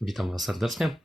Witam Was serdecznie.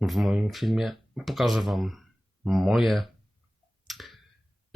W moim filmie pokażę Wam moje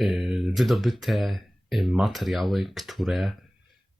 y, wydobyte y, materiały, które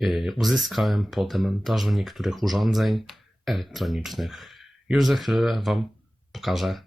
y, uzyskałem po demontażu niektórych urządzeń elektronicznych. Już za chwilę Wam pokażę,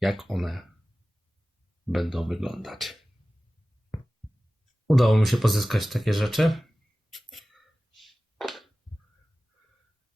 jak one będą wyglądać. Udało mi się pozyskać takie rzeczy.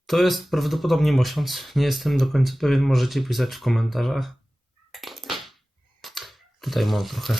To jest prawdopodobnie mosiąc. Nie jestem do końca pewien, możecie pisać w komentarzach. Tutaj mam trochę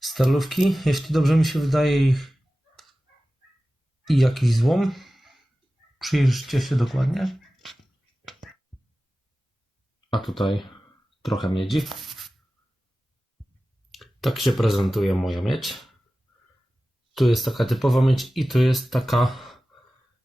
starlówki, jeśli dobrze mi się wydaje i, i jakiś złom. Przyjrzyjcie się dokładnie. A tutaj trochę miedzi. Tak się prezentuje moja miedź. Tu jest taka typowa miedź i tu jest taka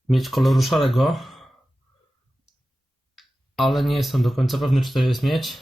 mieć koloru szarego, ale nie jestem do końca pewny, czy to jest miedź.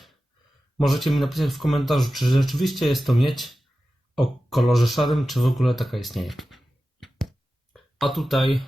Możecie mi napisać w komentarzu, czy rzeczywiście jest to miedź o kolorze szarym, czy w ogóle taka istnieje. A tutaj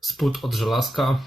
spód od żelazka.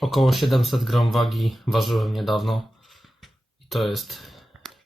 Około 700 gram wagi ważyłem niedawno. I to jest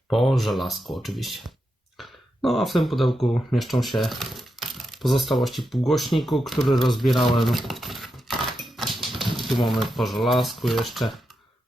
po żelazku oczywiście. No a w tym pudełku mieszczą się pozostałości półgłośniku, który rozbierałem. Tu mamy po żelazku jeszcze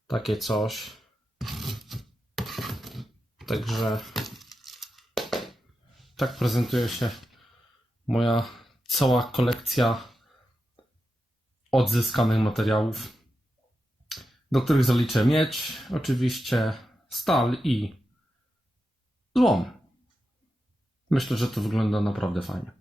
takie coś. Także tak prezentuje się moja cała kolekcja odzyskanych materiałów, do których zaliczę miedź, oczywiście stal i złom. Myślę, że to wygląda naprawdę fajnie.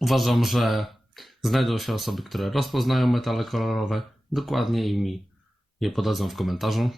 Uważam, że znajdą się osoby, które rozpoznają metale kolorowe, dokładnie i mi je podadzą w komentarzu.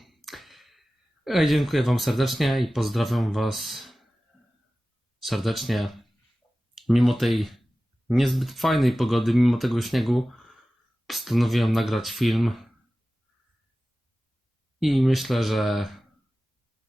Dziękuję Wam serdecznie i pozdrawiam Was serdecznie. Mimo tej niezbyt fajnej pogody, mimo tego śniegu, postanowiłem nagrać film. I myślę, że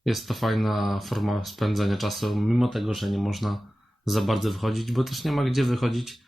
jest to fajna forma spędzenia czasu, mimo tego, że nie można za bardzo wychodzić, bo też nie ma gdzie wychodzić.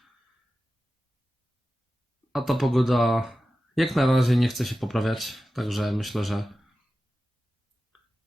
A ta pogoda jak na razie nie chce się poprawiać, także myślę, że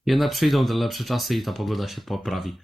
jednak przyjdą te lepsze czasy i ta pogoda się poprawi.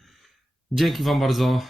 Dzięki Wam bardzo.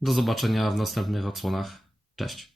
Do zobaczenia w następnych odsłonach. Cześć.